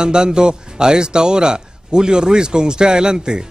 están dando a esta hora. Julio Ruiz, con usted adelante.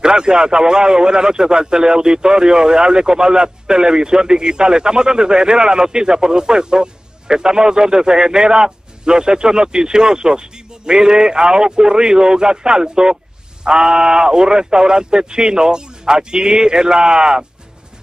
Gracias, abogado. Buenas noches al teleauditorio de Hable como habla Televisión Digital. Estamos donde se genera la noticia, por supuesto. Estamos donde se genera los hechos noticiosos. Mire, ha ocurrido un asalto a un restaurante chino aquí en la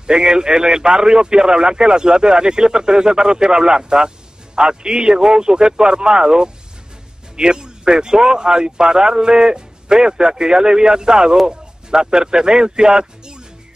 en el, en el barrio Tierra Blanca de la ciudad de Daniel. Aquí le pertenece al barrio Tierra Blanca. Aquí llegó un sujeto armado y empezó a dispararle pese a que ya le habían dado las pertenencias,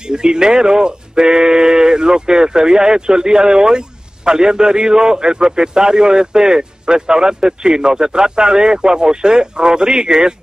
el dinero de lo que se había hecho el día de hoy, saliendo herido el propietario de este restaurante chino. Se trata de Juan José Rodríguez,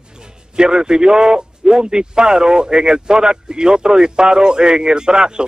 quien recibió un disparo en el tórax y otro disparo en el brazo.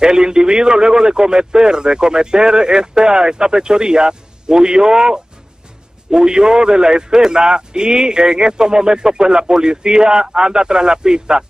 El individuo luego de cometer, de cometer esta, esta fechoría, huyó huyó de la escena y en estos momentos pues la policía anda tras la pista.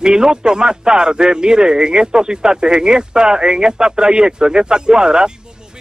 Minutos más tarde, mire, en estos instantes, en esta, en esta trayecto, en esta cuadra,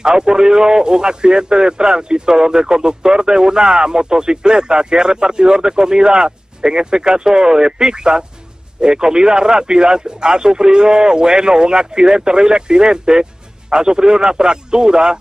ha ocurrido un accidente de tránsito donde el conductor de una motocicleta, que es repartidor de comida, en este caso de pizza, eh, comidas rápidas, ha sufrido, bueno, un accidente, terrible accidente, ha sufrido una fractura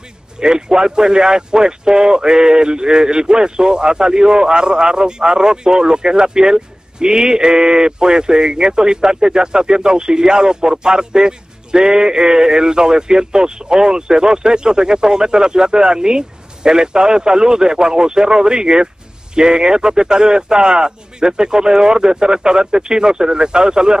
el cual pues le ha expuesto el, hueso, ha salido, ha, roto lo que es la piel y eh, pues en estos instantes ya está siendo auxiliado por parte de eh, el 911. Dos hechos en estos momentos en la ciudad de Daní, el estado de salud de Juan José Rodríguez, quien es el propietario de esta de este comedor, de este restaurante chino, en el estado de salud es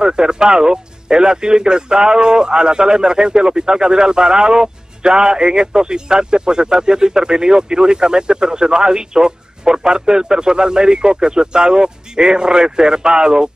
reservado. Él ha sido ingresado a la sala de emergencia del Hospital Gabriel Alvarado ya en estos instantes pues está siendo intervenido quirúrgicamente, pero se nos ha dicho por parte del personal médico que su estado es reservado.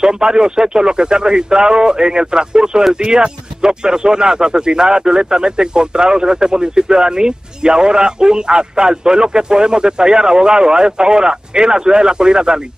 Son varios hechos los que se han registrado en el transcurso del día. Dos personas asesinadas violentamente encontrados en este municipio de Aní y ahora un asalto. Es lo que podemos detallar, abogado, a esta hora en la ciudad de las colinas de Aní.